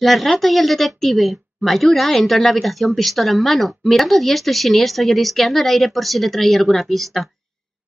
La rata y el detective. Mayura entró en la habitación pistola en mano, mirando diestro y siniestro y olisqueando el aire por si le traía alguna pista.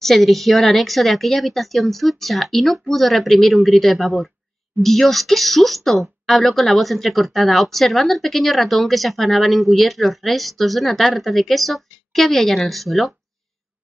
Se dirigió al anexo de aquella habitación zucha y no pudo reprimir un grito de pavor. Dios, qué susto. habló con la voz entrecortada, observando al pequeño ratón que se afanaba en engullir los restos de una tarta de queso que había ya en el suelo.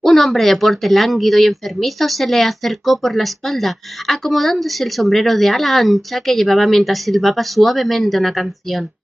Un hombre de porte lánguido y enfermizo se le acercó por la espalda, acomodándose el sombrero de ala ancha que llevaba mientras silbaba suavemente una canción.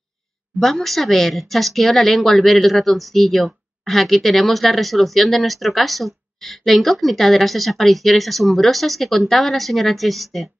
Vamos a ver, chasqueó la lengua al ver el ratoncillo. Aquí tenemos la resolución de nuestro caso. La incógnita de las desapariciones asombrosas que contaba la señora Chester.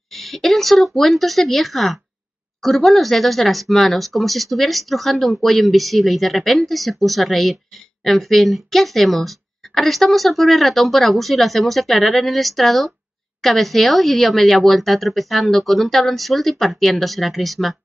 Eran solo cuentos de vieja. Curvó los dedos de las manos como si estuviera estrujando un cuello invisible y de repente se puso a reír. En fin, ¿qué hacemos? Arrestamos al pobre ratón por abuso y lo hacemos declarar en el estrado. Cabeceó y dio media vuelta, tropezando con un tablón suelto y partiéndose la crisma.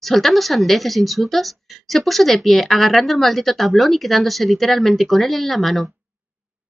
Soltando sandeces e insultos, se puso de pie, agarrando el maldito tablón y quedándose literalmente con él en la mano.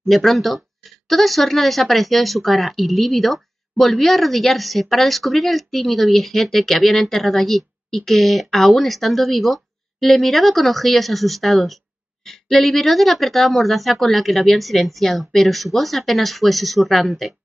De pronto, toda sorna desapareció de su cara y lívido volvió a arrodillarse para descubrir al tímido viejete que habían enterrado allí y que, aun estando vivo, le miraba con ojillos asustados. Le liberó de la apretada mordaza con la que lo habían silenciado, pero su voz apenas fue susurrante.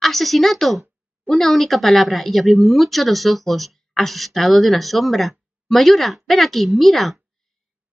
¡Asesinato! Una única palabra, y abrió mucho los ojos, asustado de una sombra. Mayura, ven aquí, mira.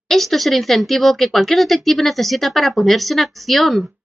Esto es el incentivo que cualquier detective necesita para ponerse en acción.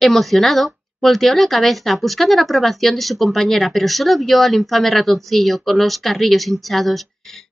Emocionado, volteó la cabeza buscando la aprobación de su compañera, pero solo vio al infame ratoncillo con los carrillos hinchados.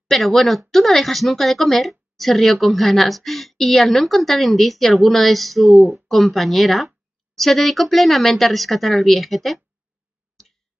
Pero bueno, ¿tú no dejas nunca de comer? Se rió con ganas, y al no encontrar indicio alguno de su compañera, se dedicó plenamente a rescatar al viejete.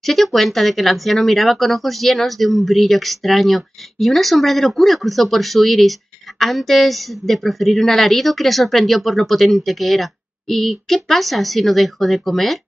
Se dio cuenta de que el anciano miraba con ojos llenos de un brillo extraño, y una sombra de locura cruzó por su iris, antes de proferir un alarido que le sorprendió por lo potente que era. ¿Y qué pasa si no dejo de comer?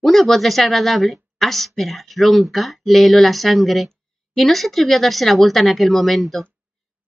Una voz desagradable, áspera, ronca, le heló la sangre, y no se atrevió a darse la vuelta en aquel momento.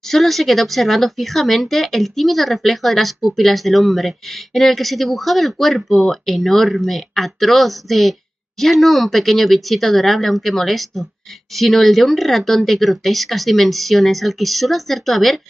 Solo se quedó observando fijamente el tímido reflejo de las pupilas del hombre, en el que se dibujaba el cuerpo enorme, atroz, de ya no un pequeño bichito adorable aunque molesto, sino el de un ratón de grotescas dimensiones al que solo acertó a ver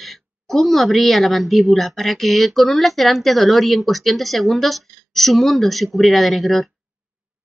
cómo abría la mandíbula para que, con un lacerante dolor y en cuestión de segundos, su mundo se cubriera de negror.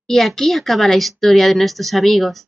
Y aquí acaba la historia de nuestros amigos.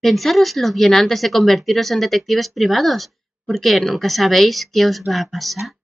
Pensároslo bien antes de convertiros en detectives privados, porque nunca sabéis qué os va a pasar.